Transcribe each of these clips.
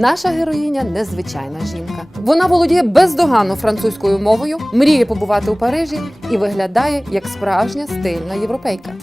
Наша героїня незвичайна жінка. Вона володіє бездоганно французькою мовою, мріє побувати у Парижі і виглядає як справжня стильна європейка.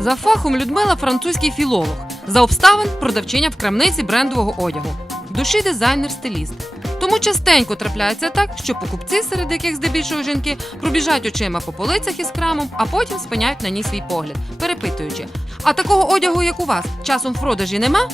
За фахом Людмила французький філолог. За обставин продавчиня в крамниці брендового одягу. Душі дизайнер-стиліст. Тому частенько трапляється так, що покупці, серед яких здебільшого жінки, пробіжать очима по полицях із крамом, а потім спиняють на ній свій погляд, перепитуючи: а такого одягу, як у вас, часом в продажі нема?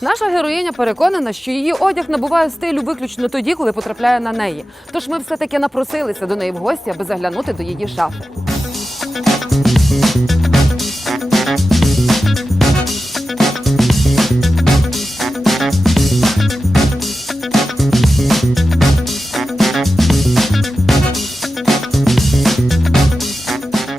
Наша героїня переконана, що її одяг набуває стилю виключно тоді, коли потрапляє на неї. Тож ми все-таки напросилися до неї в гості, аби заглянути до її шафи.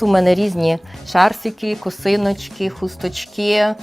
Тут у мене різні шарфіки, косиночки, хусточки, е,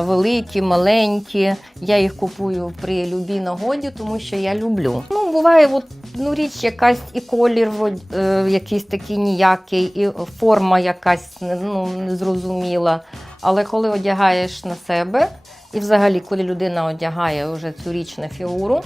великі, маленькі. Я їх купую при любій нагоді, тому що я люблю. Ну, буває, от, ну, річ якась і колір е, якийсь такий ніякий, і форма якась ну, незрозуміла. Але коли одягаєш на себе, і взагалі, коли людина одягає вже цю річ на фігуру,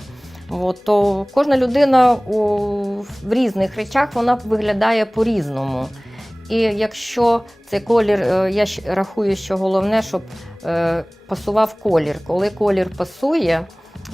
От, то кожна людина у, в різних речах вона виглядає по-різному. І якщо цей колір, е, я рахую, що головне, щоб е, пасував колір. Коли колір пасує,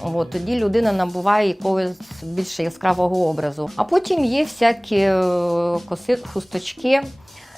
от, тоді людина набуває якогось більш яскравого образу. А потім є всякі е, коси, хусточки,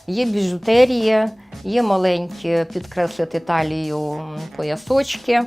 є біжутерія, є маленькі підкреслити талію поясочки.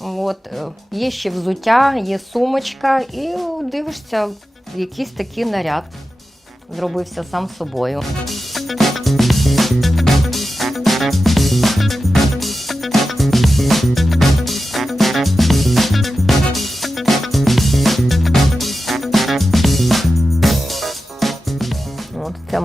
От, є ще взуття, є сумочка, і дивишся, якийсь такий наряд зробився сам собою.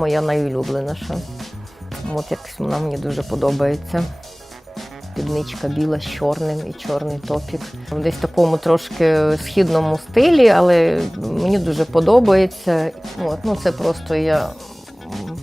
Моя найулюбленіша. От якось вона мені дуже подобається. Спідничка біла з чорним і чорний топік. Десь в такому трошки східному стилі, але мені дуже подобається. От, ну це просто я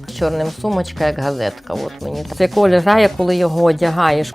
з чорним сумочка, як газетка. От мені. Цей колір грає, коли його одягаєш.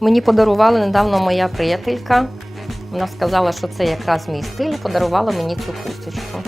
Мені подарувала недавно моя приятелька. Вона сказала, що це якраз мій стиль, подарувала мені цю хусточку.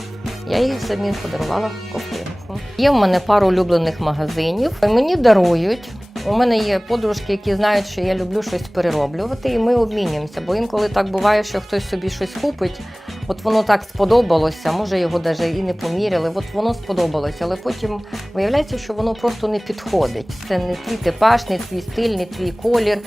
Я їй самі подарувала ковтинку. Є в мене пару улюблених магазинів. Мені дарують. У мене є подружки, які знають, що я люблю щось перероблювати, і ми обмінюємося. Бо інколи так буває, що хтось собі щось купить, от воно так сподобалося, може його навіть і не поміряли, от воно сподобалося, але потім виявляється, що воно просто не підходить. Це не твій типаж, не твій стиль, не твій колір.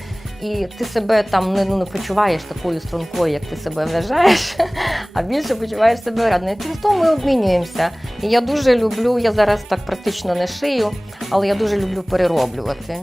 І ти себе там не, ну, не почуваєш такою стрункою, як ти себе вважаєш, а більше почуваєш себе радною. Через то ми обмінюємося. І я дуже люблю, я зараз так практично не шию, але я дуже люблю перероблювати.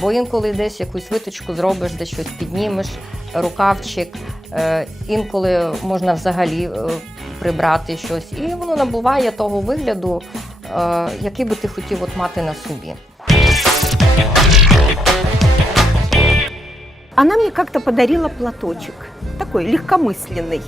Бо інколи десь якусь виточку зробиш, десь щось піднімеш, рукавчик, е, інколи можна взагалі е, прибрати щось. І воно набуває того вигляду, е, який би ти хотів от мати на собі. Она мне как-то подарила платочек, такой легкомысленный.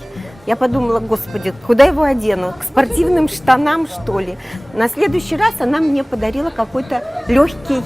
Я подумала, господи, куда его одену? К спортивным штанам, что ли? На следующий раз она мне подарила какой-то легкий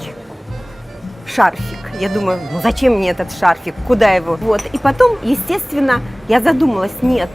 шарфик. Я думаю, ну зачем мне этот шарфик? Куда его? Вот. И потом, естественно, я задумалась, нет,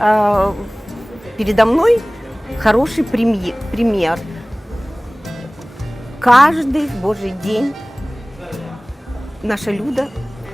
э, передо мной хороший пример. пример. Каждый божий день наша Люда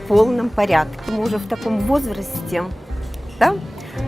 в полном порядке. Мы уже в таком возрасте, да,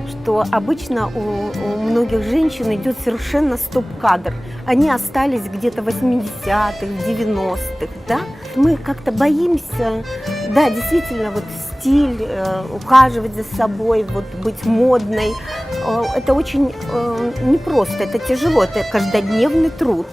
что обычно у, у многих женщин идет совершенно стоп-кадр. Они остались где-то в 80-х, 90-х, да. Мы как-то боимся, да, действительно, вот стиль, э, ухаживать за собой, вот быть модной. Э, это очень э, непросто, это тяжело, это каждодневный труд.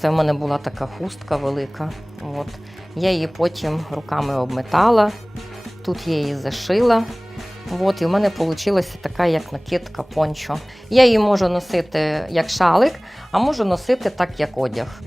Це в мене була така хустка велика. От. Я її потім руками обметала, тут я її зашила. От, і в мене вийшла така як накидка пончо. Я її можу носити як шалик, а можу носити так, як одяг.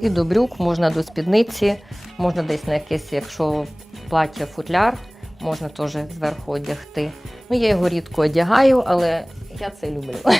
І до брюк, можна до спідниці, можна десь на якесь, якщо плаття футляр, можна теж зверху одягти. Ну, я його рідко одягаю, але я це люблю.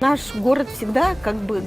Наш город всегда как бы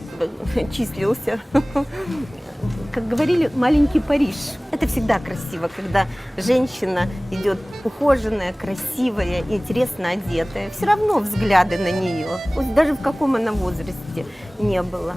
э, числился, как говорили, маленький Париж. Это всегда красиво, когда женщина идет ухоженная, красивая, интересно одетая. Все равно взгляды на нее, пусть даже в каком она возрасте не было.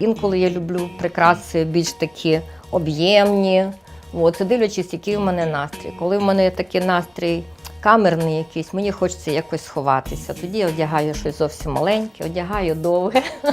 Інколи я люблю прикраси більш такі об'ємні. От, це дивлячись, який у мене настрій. Коли в мене такий настрій камерний якийсь, мені хочеться якось сховатися. Тоді я одягаю щось зовсім маленьке, одягаю довге.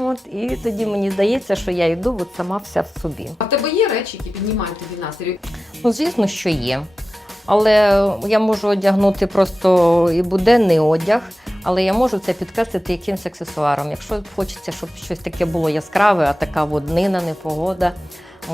От, і тоді мені здається, що я йду от сама вся в собі. А в тебе є речі, які піднімають тобі настрій? Ну, звісно, що є. Але я можу одягнути просто і буденний одяг, але я можу це підкреслити якимось аксесуаром. Якщо хочеться, щоб щось таке було яскраве, а така воднина, непогода,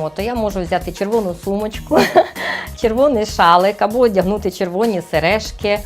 о, то я можу взяти червону сумочку, червоний шалик або одягнути червоні сережки.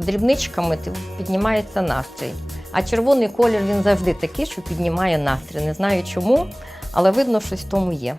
Дрібничками піднімається настрій. А червоний колір він завжди такий, що піднімає настрій. Не знаю чому, але видно, щось в тому є.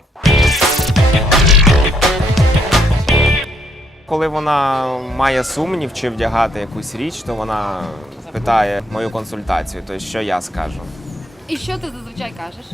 Коли вона має сумнів чи вдягати якусь річ, то вона питає мою консультацію, тобто що я скажу. І що ти зазвичай кажеш?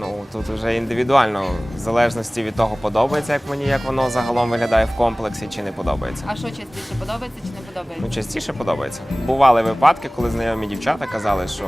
Ну тут вже індивідуально, в залежності від того, подобається як мені, як воно загалом виглядає в комплексі, чи не подобається. А що частіше подобається чи не подобається? Ну, частіше подобається. Бували випадки, коли знайомі дівчата казали, що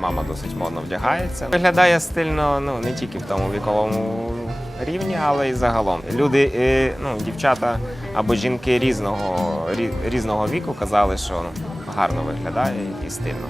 мама досить модно вдягається. Виглядає стильно ну не тільки в тому віковому рівні, але й загалом. Люди, е, ну, дівчата або жінки різного, різного віку казали, що ну, гарно виглядає і стильно.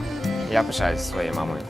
Я пишаюся своєю мамою.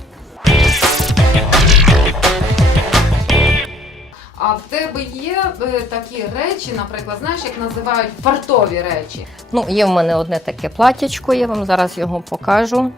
А в тебе є е, такі речі, наприклад, знаєш, як називають фартові речі. Ну, є в мене одне таке платячко, я вам зараз його покажу.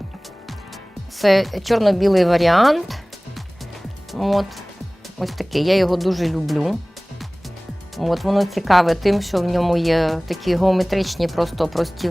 Це чорно-білий варіант. От. Ось такий. Я його дуже люблю. От, воно цікаве тим, що в ньому є такі геометричні, просто прості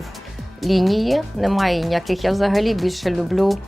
лінії. Немає ніяких. Я взагалі більше люблю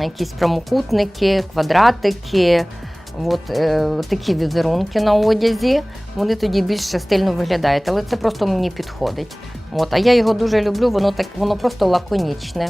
якісь прямокутники, квадратики. От, е, такі візерунки на одязі, вони тоді більше стильно виглядають, але це просто мені підходить. От, а я його дуже люблю, воно так воно просто лаконічне.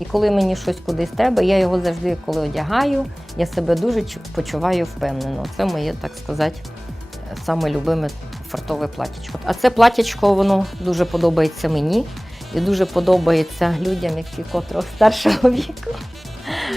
І коли мені щось кудись треба, я його завжди, коли одягаю, я себе дуже чу- почуваю впевнено. Це моє, так сказати, саме любиме фартове платічко. А це платічко, воно дуже подобається мені і дуже подобається людям, які котрого старшого віку.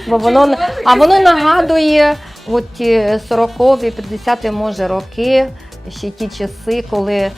Бо воно, а воно нагадує от ті 40-ві, 50-ті, може, роки, ще ті часи, коли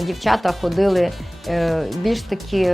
дівчата ходили е, більш такі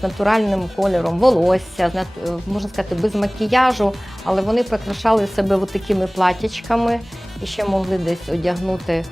з натуральним кольором волосся, е, можна сказати, без макіяжу, але вони прикрашали себе такими платячками і ще могли десь одягнути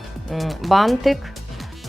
бантик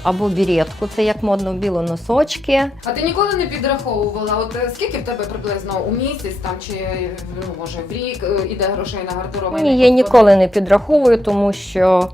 або біретку. Це як модно біло носочки. А ти ніколи не підраховувала, от е, скільки в тебе приблизно у місяць там чи ну може в рік іде грошей на гардероб? Ні, я ніколи не підраховую, тому що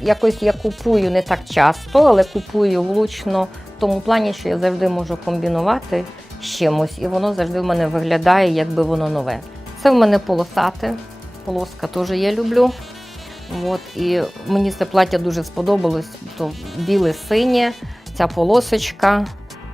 якось я купую не так часто, але купую влучно в тому плані, що я завжди можу комбінувати з чимось, і воно завжди в мене виглядає, якби воно нове. Це в мене полосате, полоска теж я люблю. От, і мені це плаття дуже сподобалось, то біле синє, ця полосочка.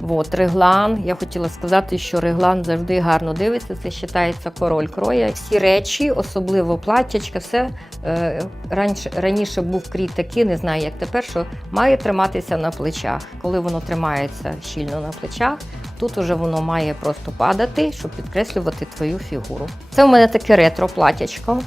От, реглан. Я хотіла сказати, що реглан завжди гарно дивиться. Це вважається король кроя. Всі речі, особливо платтячка, все е, раніше, раніше був крій такий, не знаю, як тепер, що має триматися на плечах. Коли воно тримається щільно на плечах, тут уже воно має просто падати, щоб підкреслювати твою фігуру. Це в мене таке ретро платтячко.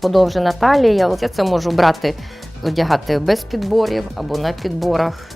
Подовжена талія. Я це можу брати, одягати без підборів або на підборах.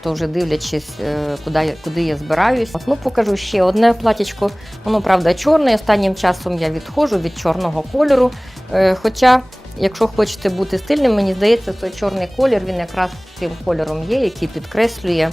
Хто вже дивлячись, е, куди, куди я збираюсь. Ну, покажу ще одне платічко. Воно, правда, чорне. Останнім часом я відходжу від чорного кольору. Е, Хоча, якщо хочете бути стильним, мені здається, той чорний колір він якраз тим кольором є, який підкреслює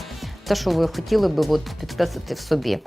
те, що ви хотіли би от, підкреслити в собі.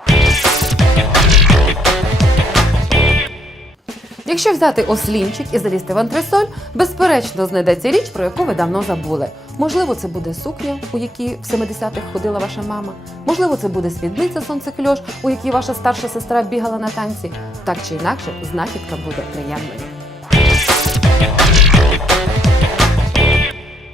Якщо взяти ослінчик і залізти в антресоль, безперечно знайдеться річ, про яку ви давно забули. Можливо, це буде сукня, у якій в 70-х ходила ваша мама. Можливо, це буде спідниця сонцекльош, у якій ваша старша сестра бігала на танці. Так чи інакше, знахідка буде приємною.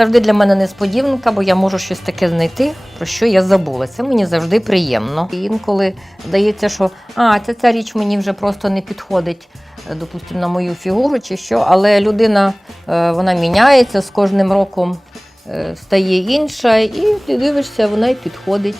Завжди для мене несподіванка, бо я можу щось таке знайти, про що я забула. Це мені завжди приємно. І інколи здається, що а, ця, ця річ мені вже просто не підходить, допустимо, на мою фігуру чи що. Але людина е, вона міняється з кожним роком, е, стає інша, і ти дивишся, вона й підходить.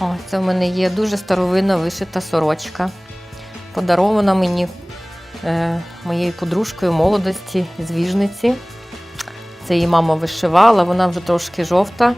О, це в мене є дуже старовинна вишита сорочка. Подарована мені е, моєю подружкою молодості з Віжниці. Це її мама вишивала, вона вже трошки жовта,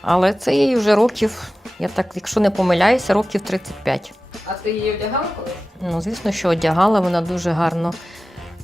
але це їй вже років, я так, якщо не помиляюся, років 35. А ти її одягала колись? Ну, звісно, що одягала, вона дуже гарно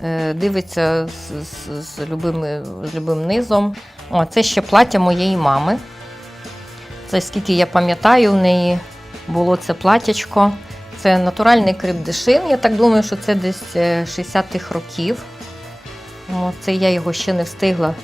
е, дивиться з, з, з, любим, з любим низом. О, це ще плаття моєї мами. Це скільки я пам'ятаю, в неї було це платячко. Це натуральний крепдешин. Я так думаю, що це десь е, 60-х років. О, це я його ще не встигла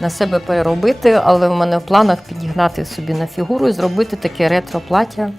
на себе переробити, але в мене в планах підігнати собі на фігуру і зробити таке ретро плаття.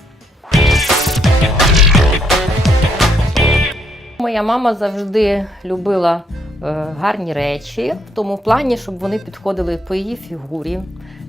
Моя мама завжди любила е, гарні речі в тому плані, щоб вони підходили по її фігурі,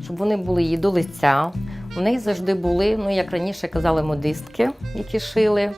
щоб вони були їй до лиця. У неї завжди були, ну як раніше казали, модистки, які шили.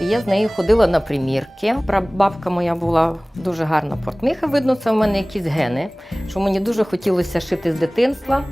І я з нею ходила на примірки. Прабабка моя була дуже гарна портниха. Видно, це в мене якісь гени, що мені дуже хотілося шити з дитинства.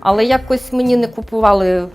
Але якось мені не купували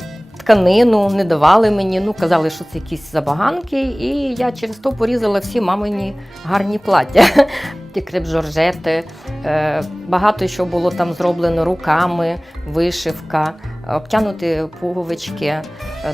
тканину, не давали мені. Ну, казали, що це якісь забаганки. І я через то порізала всі мамині гарні плаття. Ті креп-жоржети. Е, Багато що було там зроблено руками, вишивка, обтянуті пуговички, е,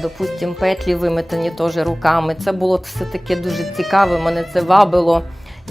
допустим, петлі виметані теж руками. Це було все таке дуже цікаве, мене це вабило.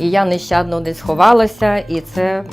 І я нещадно десь ховалася і це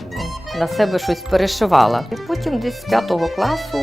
на себе щось перешивала. І потім десь з п'ятого класу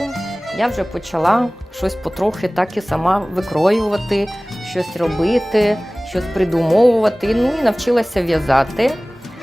я вже почала щось потрохи так і сама викроювати, щось робити, щось придумовувати. Ну і навчилася в'язати.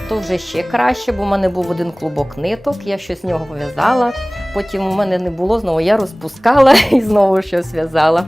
То вже ще краще, бо в мене був один клубок ниток, я щось з нього в'язала. Потім у мене не було, знову я розпускала і знову щось в'язала.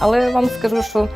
Але вам скажу, що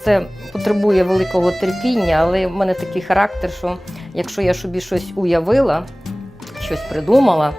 це потребує великого терпіння, але в мене такий характер, що якщо я собі щось уявила, щось придумала,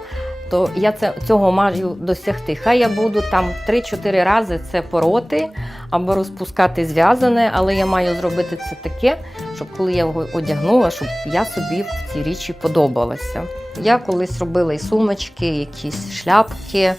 то я це, цього маю досягти. Хай я буду там 3-4 рази це пороти або розпускати зв'язане, але я маю зробити це таке, щоб коли я його одягнула, щоб я собі в цій річі подобалася. Я колись робила і сумочки, якісь шляпки. Е,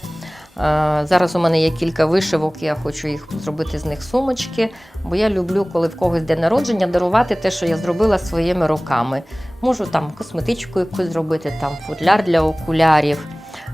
Зараз у мене є кілька вишивок, я хочу їх зробити з них сумочки, бо я люблю, коли в когось день народження, дарувати те, що я зробила своїми руками. Можу там косметичку якусь зробити, там футляр для окулярів.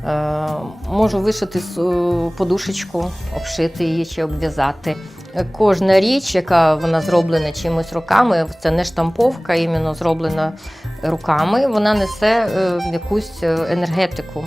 Е, Можу вишити е, подушечку, обшити її чи обв'язати. Кожна річ, яка вона зроблена чимось руками, це не штамповка, іменно зроблена руками, вона несе е, якусь енергетику.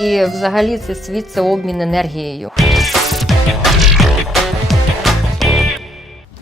І взагалі цей світ це обмін енергією.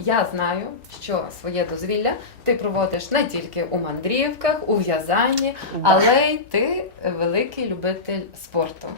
Я знаю, що своє дозвілля ти проводиш не тільки у мандрівках, у в'язанні, але й ти великий любитель спорту.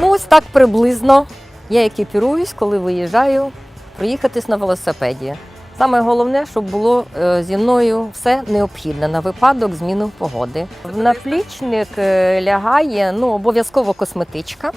Ну, ось так приблизно я екіпіруюсь, коли виїжджаю проїхатись на велосипеді. Саме головне, щоб було е, зі мною все необхідне на випадок зміни погоди. В наплічник е, лягає ну, обов'язково косметичка,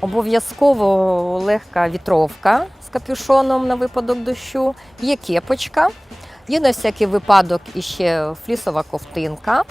обов'язково легка вітровка з капюшоном на випадок дощу, є кепочка. Є на всякий випадок іще флісова ковтинка.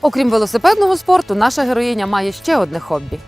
Окрім велосипедного спорту, наша героїня має ще одне хобі.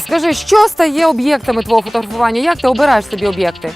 Скажи, що стає об'єктами твого фотографування? Як ти обираєш собі об'єкти?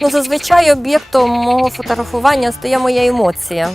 Ну, зазвичай об'єктом мого фотографування стає моя емоція.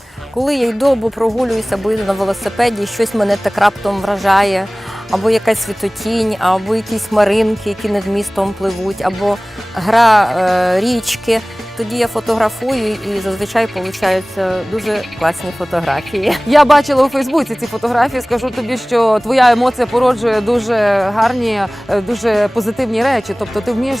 Коли я йду або прогулююся, або йду на велосипеді, щось мене так раптом вражає, або якась світотінь, або якісь маринки, які над містом пливуть, або гра е, річки. Тоді я фотографую і зазвичай получаються дуже класні фотографії. Я бачила у Фейсбуці ці фотографії. Скажу тобі, що твоя емоція породжує дуже гарні, е, дуже позитивні речі. Тобто ти вмієш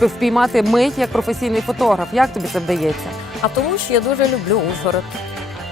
впіймати мить як професійний фотограф. Як тобі це вдається? А тому що я дуже люблю Ужгород.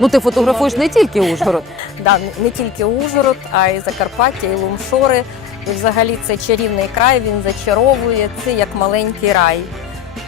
Ну ти фотографуєш не тільки Ужгород. Да, не тільки Ужгород, а й Закарпаття, і Лумшори. І взагалі це чарівний край, він зачаровує, це як маленький рай.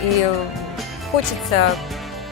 І хочеться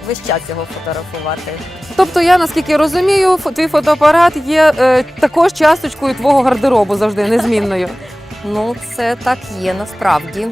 весь час його фотографувати. Тобто, я наскільки розумію, фо- твій фотоапарат є е, також часточкою твого гардеробу завжди незмінною. Ну, це так є насправді.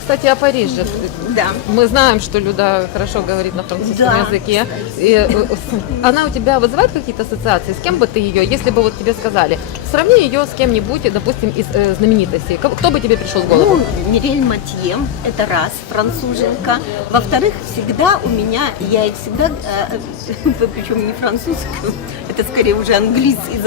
Кстати, о Париже. Да. Мы знаем, что Люда хорошо говорит на французском Да. языке. И, э, э, она у тебя вызывает какие-то ассоциации? С кем бы ты ее, если бы вот тебе сказали, сравни ее с кем-нибудь, допустим, из э, знаменитостей. Кого- Кто бы тебе пришел в голову? Ну, Мирель Матье, это раз, француженка. Во-вторых, всегда у меня, я и всегда, э, причем не французскую, это скорее уже английс, из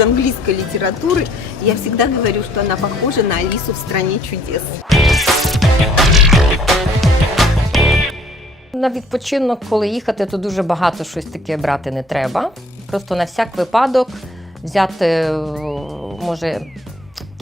английской литературы, я всегда говорю, что она похожа на Алису в «Стране чудес». На відпочинок, коли їхати, то дуже багато щось таке брати не треба. Просто на всяк випадок взяти, е, може,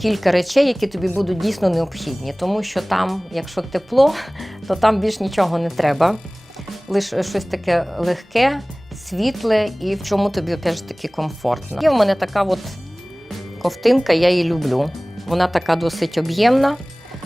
кілька речей, які тобі будуть дійсно необхідні. Тому що там, якщо тепло, то там більш нічого не треба. Лише щось таке легке, світле і в чому тобі опять ж таки комфортно. Є в мене така от ковтинка, я її люблю. Вона така досить об'ємна.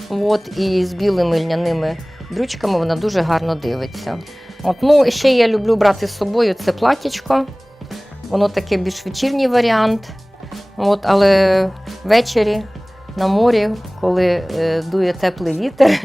От, і з білими льняними брючками вона дуже гарно дивиться. От, ну, ще я люблю брати з собою це платічко. Воно таке більш вечірній варіант. От, але ввечері на морі, коли е, дує теплий вітер,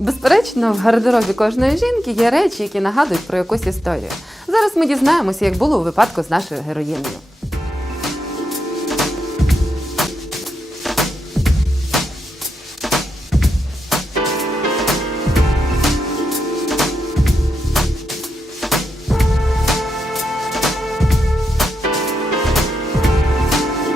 Безперечно, в гардеробі кожної жінки є речі, які нагадують про якусь історію. Зараз ми дізнаємося, як було у випадку з нашою героїнею.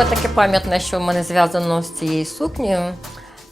Саме таке пам'ятне, що в мене зв'язано з цією сукнею,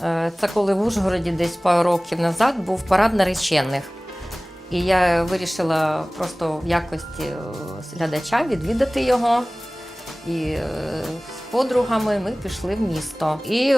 е, це коли в Ужгороді десь пару років назад був парад наречених. І я вирішила просто в якості е, глядача відвідати його. І е, з подругами ми пішли в місто. І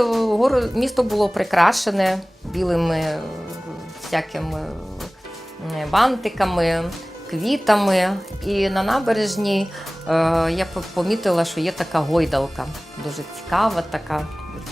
місто було прикрашене білими всякими бантиками, квітами. І на набережній е, я помітила, що є така гойдалка, дуже цікава, така,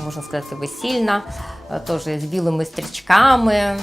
можна сказати, весільна, е, теж з білими стрічками.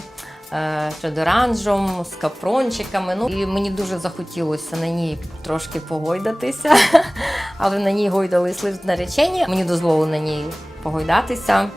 е, Шедоранжем, з капрончиками. Ну і мені дуже захотілося на ній трошки погойдатися, але на ній гойдались лист наречені. Мені дозволили на ній погойдатися.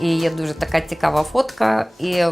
І є дуже така цікава фотка. І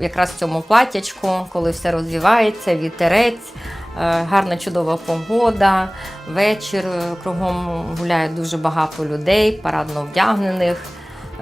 якраз в цьому платячку, коли все розвивається, вітерець, е, гарна чудова погода, вечір е, кругом гуляє дуже багато людей, парадно вдягнених.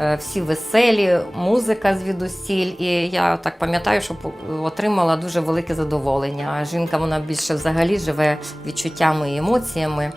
е, Всі веселі, музика звідусіль. І я так пам'ятаю, що отримала дуже велике задоволення. Жінка вона більше взагалі живе відчуттями і емоціями.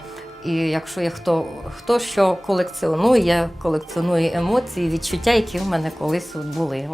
І якщо є хто, хто що колекціонує, я колекціоную емоції, відчуття, які в мене колись були.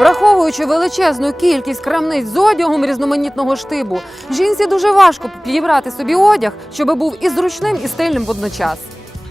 Враховуючи величезну кількість крамниць з одягом різноманітного штибу, жінці дуже важко підібрати собі одяг, щоб був і зручним, і стильним водночас.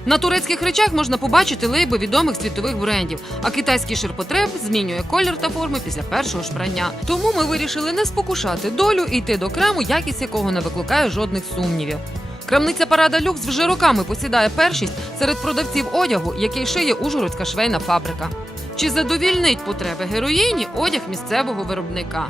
На турецьких речах можна побачити лейби відомих світових брендів, а китайський ширпотреб змінює колір та форми після першого ж прання. Тому ми вирішили не спокушати долю і йти до крему, якість якого не викликає жодних сумнівів. Крамниця Парада Люкс вже роками посідає першість серед продавців одягу, який шиє Ужгородська швейна фабрика. Чи задовільнить потреби героїні одяг місцевого виробника?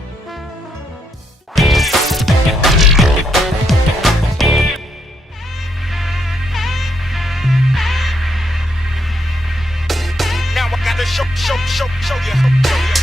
Show, show, show, show you. Show you.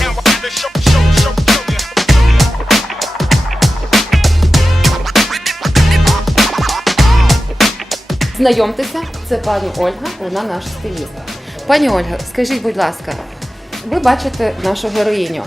Now I gotta show. Знайомтеся, це пані Ольга, вона наш стиліст. Пані Ольга, скажіть, будь ласка, ви бачите нашу героїню.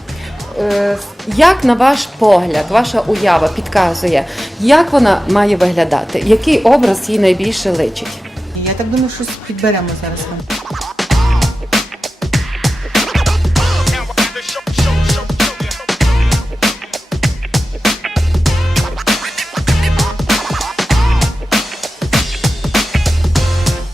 Е, Як на ваш погляд, ваша уява підказує, як вона має виглядати? Який образ їй найбільше личить? Я так думаю, щось підберемо зараз.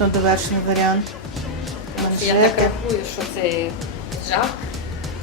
Абсолютно довершений варіант. Я так рахую, що цей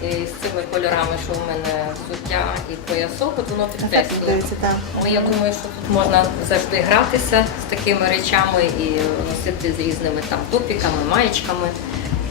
і з цими кольорами, що у мене взуття і поясок, от воно підкреслює. віддається. Але я думаю, що тут можна завжди гратися з такими речами і носити з різними там топіками, маєчками.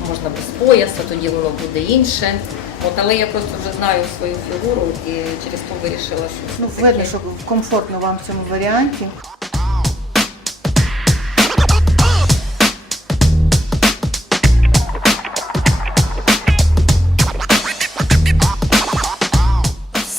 Можна без пояса, тоді воно буде інше. От, але я просто вже знаю свою фігуру і через то вирішила, що Ну, видно, що комфортно вам в цьому варіанті.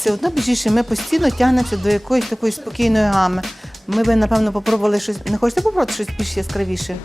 Все одно більше ми постійно тягнемося до якоїсь такої спокійної гами. Ми би, напевно, попробували щось. Не хочете попробувати щось більш яскравіше?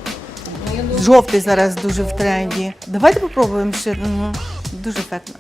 Ну, Жовтий зараз дуже в тренді. Давайте попробуємо ще. Угу. Дуже ефектно.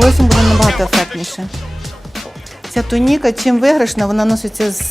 Поясом буде набагато ефектніше. Ця туніка, чим виграшна, вона носиться з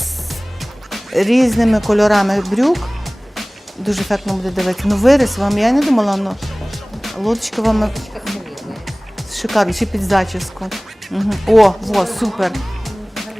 різними кольорами брюк. Дуже ефектно буде дивитися. Ну, виріс вам, я не думала, ну, лодочка вам шикарно, ще під зачіску. Угу. О, о, супер.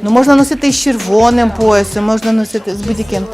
Ну, можна носити з червоним поясом, можна носити з будь-яким.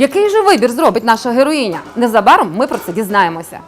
Який же вибір зробить наша героїня? Незабаром ми про це дізнаємося.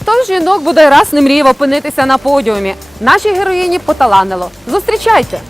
Хто з жінок буде раз не мріяв опинитися на подіумі? Нашій героїні поталанило. Зустрічайте!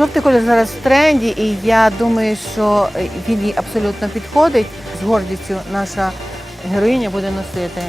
Жовтий колір зараз в тренді, і я думаю, що він їй абсолютно підходить. З гордістю наша героїня буде носити.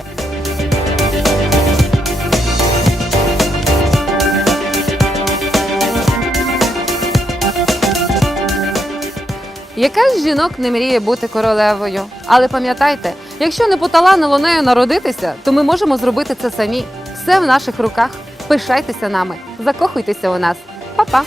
Яка з жінок не мріє бути королевою? Але пам'ятайте, якщо не поталанило нею народитися, то ми можемо зробити це самі. Все в наших руках. Пишайтеся нами, закохуйтеся у нас. Па-па!